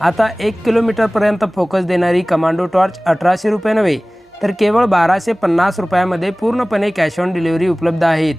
आता एक किलोमीटरपर्यंत फोकस देणारी कमांडो टॉर्च अठराशे रुपये नव्हे तर केवळ बाराशे पन्नास रुपयामध्ये पूर्णपणे कॅश ऑन डिलिव्हरी उपलब्ध आहेत.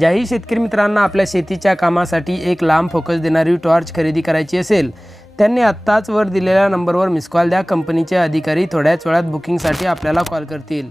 ज्याही शेतकरी मित्रांना आपल्या शेतीच्या कामासाठी एक लांब फोकस देणारी टॉर्च खरेदी करायची असेल त्यांनी आत्ताच वर दिलेल्या नंबरवर मिस कॉल द्या. कंपनीचे अधिकारी थोड्याच वेळात बुकिंगसाठी आपल्याला कॉल करतील.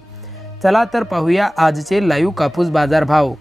चला तर पाहूया आजचे लाईव्ह कापूस बाजार भाव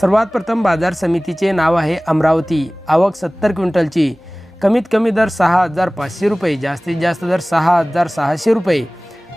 सर्वात प्रथम बाजार समितीचे नाव आहे अमरावती. आवक सत्तर क्विंटलची. कमीत कमी दर सहा हजार पाचशे रुपये जास्तीत जास्त दर सहा हजार सहाशे रुपये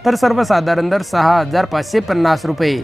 तर सर्वसाधारण दर सहा हजार पाचशे पन्नास रुपये.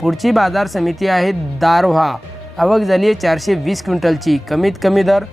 पुढची बाजार समिती आहे दारव्हा आवक झाली आहे चारशे वीस क्विंटलची. कमीत कमी दर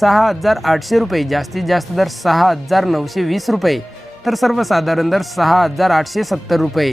सहा हजार आठशे रुपये जास्तीत जास्त दर सहा हजार नऊशे वीस रुपये तर सर्वसाधारण दर सहा हजार आठशे सत्तर रुपये.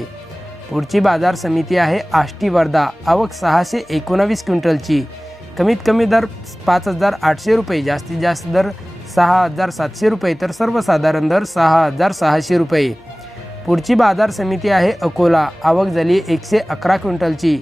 पुढची बाजार समिती आहे आष्टी वर्धा आवक सहाशे एकोणावीस क्विंटलची. कमीत कमी दर पाच हजार आठशे रुपये जास्तीत जास्त दर सहा हजार सातशे रुपये. तर सर्वसाधारण दर सहा हजार सहाशे रुपये. पुढची बाजार समिती आहे अकोला. आवक झाली एकशे अकरा क्विंटलची.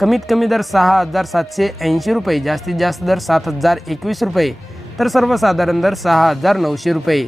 कमीत कमी दर सहा हजार सातशे ऐंशी रुपये. जास्तीत जास्त दर सात हजार एकवीस रुपये. तर सर्वसाधारण दर सहा हजार नऊशे रुपये.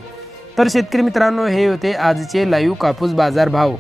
तर शेतकरी मित्रांनो हे होते आजचे लाईव्ह कापूस बाजार भाव.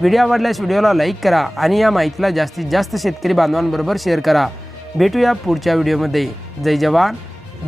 व्हिडिओ आवडल्यास व्हिडिओला लाईक करा आणि या माहितीला जास्तीत जास्त शेतकरी बांधवांबरोबर शेअर करा. भेटूया पुढच्या व्हिडिओमध्ये. जय जवान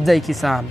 जय किसान.